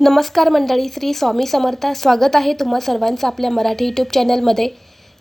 नमस्कार मंडळी श्री स्वामी समर्थ. स्वागत आहे तुम्हा सर्वांचं आपल्या मराठी यूट्यूब चॅनलमध्ये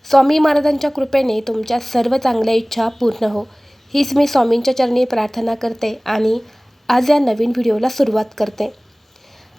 स्वामी महाराजांच्या कृपेने तुमच्या सर्व चांगल्या इच्छा पूर्ण हो. हीच मी स्वामींच्या चरणी प्रार्थना करते आणि आज या नवीन व्हिडिओला सुरुवात करते.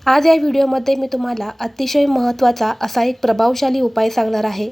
आज या व्हिडिओमध्ये मी तुम्हाला अतिशय महत्त्वाचा असा एक प्रभावशाली उपाय सांगणार आहे.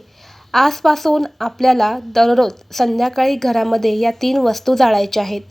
आजपासून आपल्याला दररोज संध्याकाळी घरामध्ये या तीन वस्तू जाळायच्या आहेत.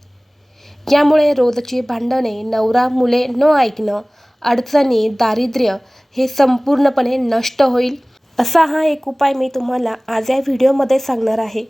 यामुळे रोजची भांडणे नवरा मुले न ऐकणं अडचणी दारिद्र्य हे संपूर्णपणे नष्ट होईल. असा हा एक उपाय मी तुम्हाला आज या व्हिडिओमध्ये सांगणार आहे.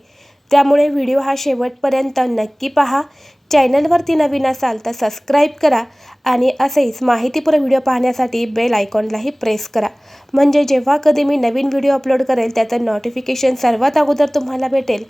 त्यामुळे व्हिडिओ हा शेवटपर्यंत नक्की पहा. चॅनलवरती नवीन असाल तर सबस्क्राईब करा आणि असेच माहितीपूर्ण व्हिडिओ पाहण्यासाठी बेल आयकॉनलाही प्रेस करा. म्हणजे जेव्हा कधी मी नवीन व्हिडिओ अपलोड करेल त्याचं नोटिफिकेशन सर्वात अगोदर तुम्हाला भेटेल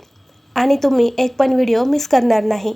आणि तुम्ही एक पण व्हिडिओ मिस करणार नाही.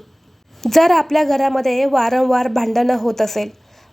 जर आपल्या घरामध्ये वारंवार भांडणं होत असेल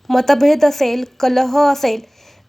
मतभेद असेल कलह असेल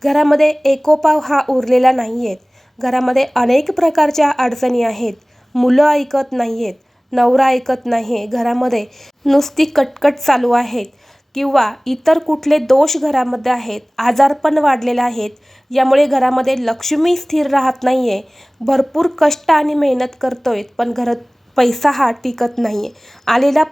घरामध्ये एकोपा हा उरलेला नाही आहेत घरामध्ये अनेक प्रकारच्या अडचणी आहेत. मुलं ऐकत नाही आहेत नवरा ऐकत नाही आहे घरामध्ये नुसती कटकट चालू आहेत. किंवा इतर कुठले दोष घरामध्ये आहेत आजारपण वाढलेले आहेत. यामुळे घरामध्ये लक्ष्मी स्थिर राहत नाही आहे भरपूर कष्ट आणि मेहनत करतोय पण घरात पैसा हा टिकत नाही आहे आलेला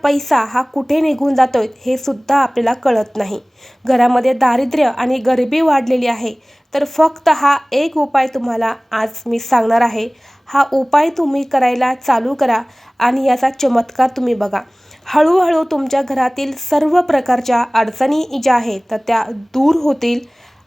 पैसा हा कुठे निघून जातो आहे हे सुद्धा आपल्याला कळत नाही. घरामध्ये दारिद्र्य आणि गरिबी वाढलेली आहे. तर फक्त हा एक उपाय तुम्हाला आज मी सांगणार आहे. हा उपाय तुम्ही करायला चालू करा आणि याचा चमत्कार तुम्ही बघा. हळूहळू तुमच्या घरातील सर्व प्रकारच्या अडचणी ज्या आहेत तर त्या दूर होतील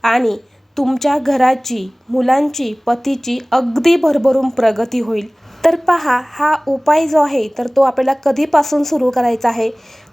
आणि तुमच्या घराची मुलांची पतीची अगदी भरभरून प्रगती होईल. तर पहा हा उपाय जो आहे तर तो आपल्याला कधीपासून सुरू करायचा आहे?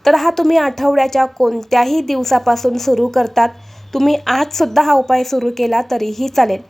तर हा तुम्ही आठवड्याच्या कोणत्याही दिवसापासून सुरू करतात. तुम्ही आजसुद्धा हा उपाय सुरू केला तरीही चालेल.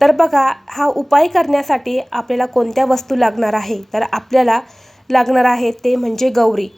तर बघा हा उपाय करण्यासाठी आपल्याला कोणत्या वस्तू लागणार आहे? तर आपल्याला लागणार आहे ते म्हणजे गौरी.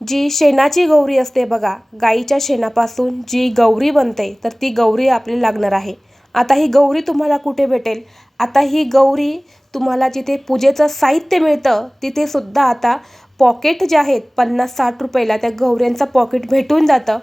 जी शेणाची गौरी असते बघा गाईच्या शेणापासून जी गौरी बनते तर ती गौरी आपली लागणार आहे. आता ही गौरी तुम्हाला कुठे भेटेल? आता ही गौरी तुम्हाला जिथे पूजेचं साहित्य मिळतं तिथे सुद्धा आता पॉकेट जे आहेत पन्नास साठ रुपयाला त्या गौऱ्यांचं पॉकेट भेटून जातं.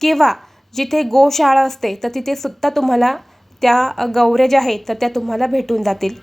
किंवा जिथे गोशाळा असते तर तिथे सुद्धा तुम्हाला त्या गौऱ्या ज्या आहेत तर त्या तुम्हाला भेटून जातील.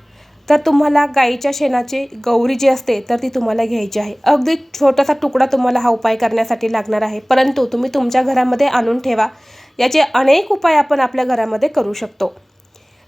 तर तुम्हाला गाईच्या शेणाची गौरी जी असते तर ती तुम्हाला घ्यायची आहे. अगदी छोटासा तुकडा तुम्हाला हा उपाय करण्यासाठी लागणार आहे. परंतु तुम्ही तुमच्या घरामध्ये आणून ठेवा. याचे अनेक उपाय आपण आपल्या घरामध्ये करू शकतो.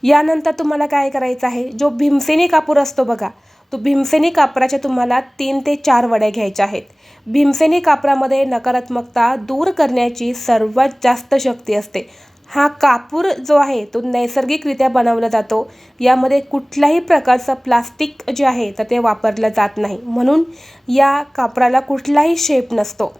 यानंतर तुम्हाला काय करायचं आहे? जो भीमसेनी कापूर असतो बघा तो भीमसेनी कापराच्या तुम्हाला तीन ते चार वड्या घ्यायच्या आहेत. भीमसेनी कापरामध्ये नकारात्मकता दूर करण्याची सर्वात जास्त शक्ती असते. हा कापूर जो आहे तो नैसर्गिकरित्या बनवला जातो. यामध्ये कुठल्याही प्रकारचं प्लास्टिक जे आहे तर ते वापरलं जात नाही. म्हणून या कापराला कुठलाही शेप नसतो.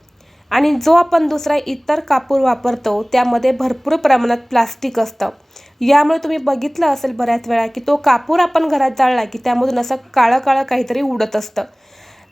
आणि जो आपण दुसरा इतर कापूर वापरतो त्यामध्ये भरपूर प्रमाणात प्लास्टिक असतं. यामुळे तुम्ही बघितलं असेल बऱ्याच वेळा की तो कापूर आपण घरात जाळला की त्यामधून असं काळं काळं काहीतरी उडत असतं.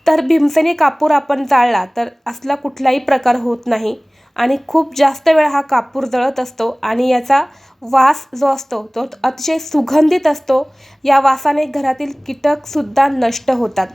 तर भीमसेनी कापूर आपण जाळला तर असला कुठलाही प्रकार होत नाही आणि खूप जास्त वेळ हा कापूर जळत असतो आणि याचा वास जो असतो तो अतिशय सुगंधित असतो. या वासाने घरातील कीटकसुद्धा नष्ट होतात.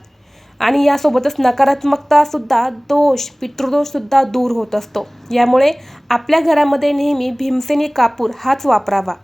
आणि यासोबतच नकारात्मकतासुद्धा दोष पितृदोषसुद्धा दूर होत असतो. यामुळे आपल्या घरामध्ये नेहमी भीमसेनी कापूर हाच वापरावा.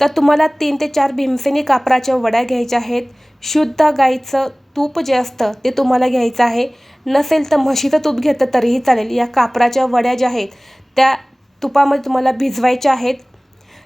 तर तुम्हाला तीन ते चार भीमसेनी कापराच्या वड्या घ्यायच्या आहेत. शुद्ध गाईचं तूप जे असतं ते तुम्हाला घ्यायचं आहे. नसेल तर म्हशीचं तूप घेतं तरीही चालेल. या कापराच्या वड्या ज्या आहेत त्या तुपामध्ये तुम्हाला भिजवायच्या आहेत.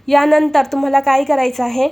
यानंतर तुम्हाला काय करायचं आहे?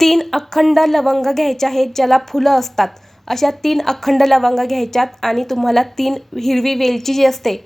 तीन अखंड लवंग घ्यायच्या आहेत ज्याला फुलं असतात. अशा तीन अखंड लवंगा घ्यायच्यात आणि तुम्हाला तीन हिरवी वेलची जी असते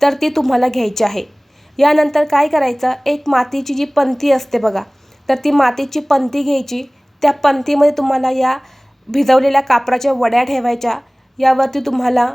तर ती तुम्हाला घ्यायची आहे. यानंतर काय करायचं? एक मातीची जी पंथी असते बघा तर ती मातीची पंथी घ्यायची. त्या पंतीमध्ये तुम्हाला या भिजवलेल्या कापराच्या वड्या ठेवायच्या. यावरती तुम्हाला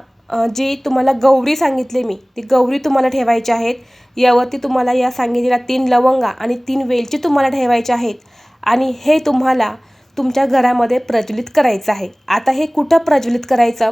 जी तुम्हाला गौरी सांगितले मी ती गौरी तुम्हाला ठेवायच्या आहेत. यावरती तुम्हाला या सांगितलेल्या तीन लवंगा आणि तीन वेलची तुम्हाला ठेवायच्या आहेत. आणि हे तुम्हाला तुमच्या घरामध्ये प्रज्वलित करायचं आहे. आता हे कुठं प्रज्वलित करायचं?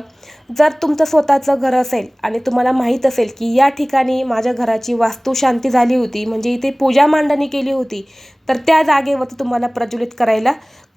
जर तुमचं स्वतःचं घर असेल आणि तुम्हाला माहीत असेल की या ठिकाणी माझ्या घराची वास्तुशांती झाली होती म्हणजे इथे पूजा मांडणी केली होती तर त्या जागेवरती तुम्हाला प्रज्वलित करायला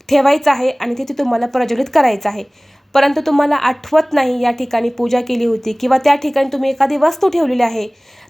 ठेवायचं आहे आणि तिथे तुम्हाला प्रज्वलित करायचं आहे. परंतु तुम्हाला आठवत नाही या ठिकाणी पूजा केली होती किंवा त्या ठिकाणी तुम्ही एखादी वस्तू ठेवलेली आहे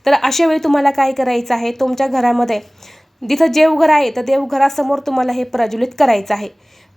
तर अशा वेळी तुम्हाला काय करायचं आहे? तुमच्या घरामध्ये जिथं देवघर आहे तर देवघरासमोर तुम्हाला हे प्रज्वलित करायचं आहे.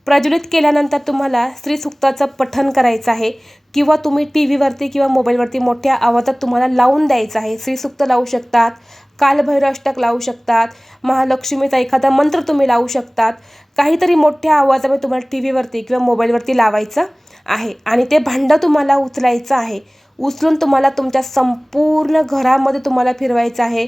प्रज्वलित केल्यानंतर तुम्हाला श्रीसुक्ताचं पठण करायचं आहे किंवा तुम्ही टी व्हीवरती किंवा मोबाईलवरती मोठ्या आवाजात तुम्हाला लावून द्यायचं आहे. श्रीसुक्त लावू शकतात कालभैरवाष्टक लावू शकतात महालक्ष्मीचा एखादा मंत्र तुम्ही लावू शकतात. काहीतरी मोठ्या आवाजामध्ये तुम्हाला टी व्हीवरती किंवा मोबाईलवरती लावायचं आहे आणि ते भांडं तुम्हाला उचलायचं आहे. उचलून तुम्हाला तुमच्या संपूर्ण घरामध्ये तुम्हाला फिरवायचं आहे.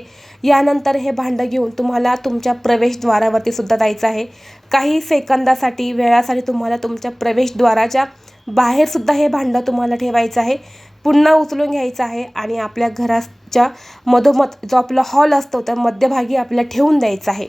यानंतर हे भांडं घेऊन तुम्हाला तुमच्या प्रवेशद्वारावरती सुद्धा जायचं आहे. काही सेकंदासाठी वेळासाठी तुम्हाला तुमच्या प्रवेशद्वाराच्या बाहेरसुद्धा हे भांडं तुम्हाला ठेवायचं आहे. पुन्हा उचलून घ्यायचं आहे आणि आपल्या घराच्या मधोमध जो आपला हॉल असतो तर मध्यभागी आपल्याला ठेवून द्यायचा आहे.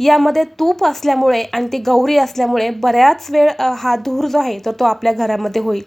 यामध्ये तूप असल्यामुळे आणि ती गौरी असल्यामुळे बऱ्याच वेळ हा धूर जो आहे तर तो आपल्या घरामध्ये होईल.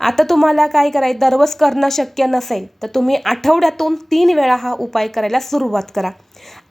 आता तुम्हाला काय करायचं? दररोज करणं शक्य नसेल तर तुम्ही आठवड्यातून तीन वेळा हा उपाय करायला सुरुवात करा.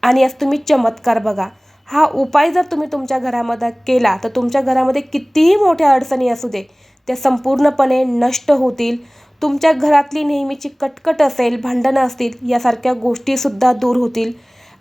आणि आज तुम्ही चमत्कार बघा. हा उपाय जर तुम्ही तुमच्या घरामध्ये केला तर तुमच्या घरामध्ये कितीही मोठ्या अडचणी असू दे त्या संपूर्णपणे नष्ट होतील. तुमच्या घरातली नेहमीची कटकट असेल भांडणं असतील यासारख्या गोष्टीसुद्धा दूर होतील.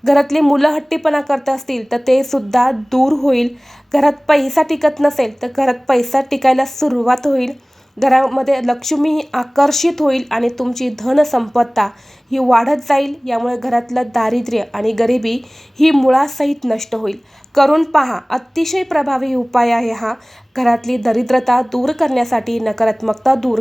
घरातली मुलं हट्टीपणा करत असतील तर ते सुद्धा दूर होईल. घरात पैसा टिकत नसेल तर घरात पैसा टिकायला सुरुवात होईल. घरामध्ये लक्ष्मी ही आकर्षित होईल आणि तुमची धनसंपत्ता ही वाढत जाईल. यामुळे घरातलं दारिद्र्य आणि गरिबी ही मुळासहित नष्ट होईल. करून पहा अतिशय प्रभावी उपाय आहे हा घरातली दरिद्रता दूर करण्यासाठी नकारात्मकता दूर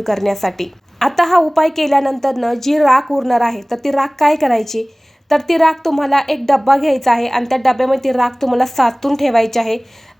करण्यासाठी. आता हा उपाय केल्यानंतरनं जी राख उरणार आहे तर ती राख काय करायची? तर ती राख तुम्हाला एक डब्बा घ्यायचा आहे आणि त्या डब्यामध्ये ती राख तुम्हाला साचून ठेवायची आहे.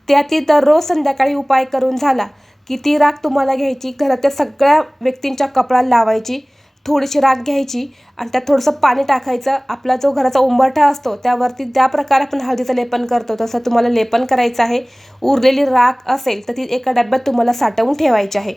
त्या ती दररोज संध्याकाळी उपाय करून झाला. किती राख तुम्हाला घ्यायची? घरातल्या सगळ्या व्यक्तींच्या कपड्याला लावायची थोडीशी राख घ्यायची आणि त्यात थोडंसं पाणी टाकायचं. आपला जो घराचा उंबरठा असतो त्यावरती ज्या प्रकारे आपण हळदीचं लेपन करतो. तसं तुम्हाला लेपन करायचं आहे. उरलेली राख असेल तर ती एका डब्यात तुम्हाला साठवून ठेवायची आहे.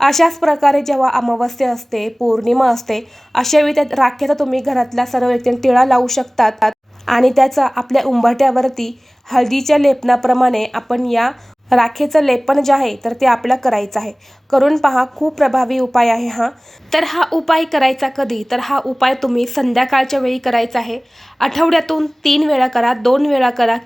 अशाच प्रकारे जेव्हा अमावस्या असते पौर्णिमा असते अशावेळी त्या राखेचा तुम्ही घरातल्या सर्व व्यक्तींना टिळा लावू शकतात. आणि त्याचा आपल्या उंबरट्यावरती हळदीच्या लेपनाप्रमाणे आपण या राखेचं लेपन जे आहे तर ते आपल्याला करायचं आहे. करून पहा खूप प्रभावी उपाय आहे हा. तर हा उपाय करायचा कधी? तर हा उपाय तुम्ही संध्याकाळच्या वेळी करायचा आहे. आठवड्यातून तीन वेळा करा दोन वेळा करा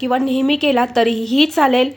किंवा नेहमी केला तरीही चालेल.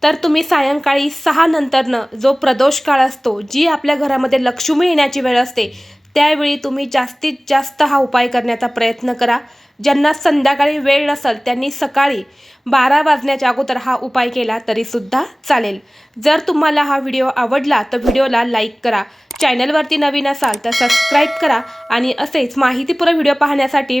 तर तुम्ही सायंकाळी सहा नंतरनं जो प्रदोष काळ असतो जी आपल्या घरामध्ये लक्ष्मी येण्याची वेळ असते त्यावेळी तुम्ही जास्तीत जास्त हा उपाय करण्याचा प्रयत्न करा. ज्यांना संध्याकाळी वेळ नसेल त्यांनी सकाळी बारा वाजण्याच्या अगोदर हा उपाय केला तरीसुद्धा चालेल. जर तुम्हाला हा व्हिडिओ आवडला तर व्हिडिओला लाईक करा चॅनलवरती नवीन असाल तर सबस्क्राईब करा आणि असेच माहितीपूर्ण व्हिडिओ पाहण्यासाठी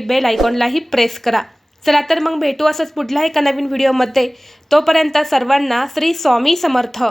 बेल आयकॉनलाही प्रेस करा. चला तर मग भेटू असंच पुढल्या एका नवीन व्हिडिओमध्ये. तोपर्यंत सर्वांना श्री स्वामी समर्थ.